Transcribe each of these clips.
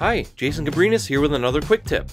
Hi, Jason Gabrinas here with another quick tip.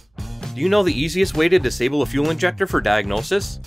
Do you know the easiest way to disable a fuel injector for diagnosis?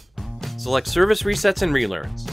Select Service Resets and Relearns.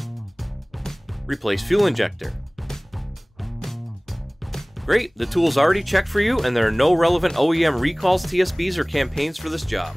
Replace fuel injector. Great, the tool's already checked for you and there are no relevant OEM recalls, TSBs, or campaigns for this job.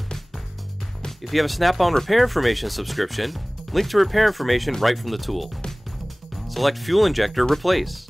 If you have a Snap-on repair information subscription, link to repair information right from the tool. Select Fuel Injector Replace.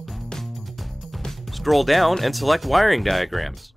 Scroll down and select Wiring Diagrams.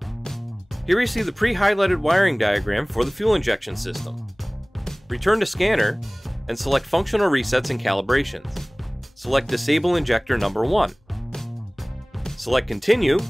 Here you see the pre-highlighted wiring diagram for the fuel injection system. Return to Scanner and select Functional Resets and Calibrations. Select Disable Injector number 1. Select Continue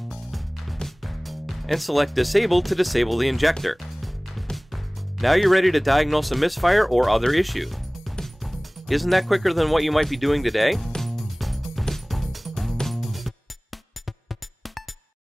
and select Disable to disable the injector. Now you're ready to diagnose a misfire or other issue. Isn't that quicker than what you might be doing today?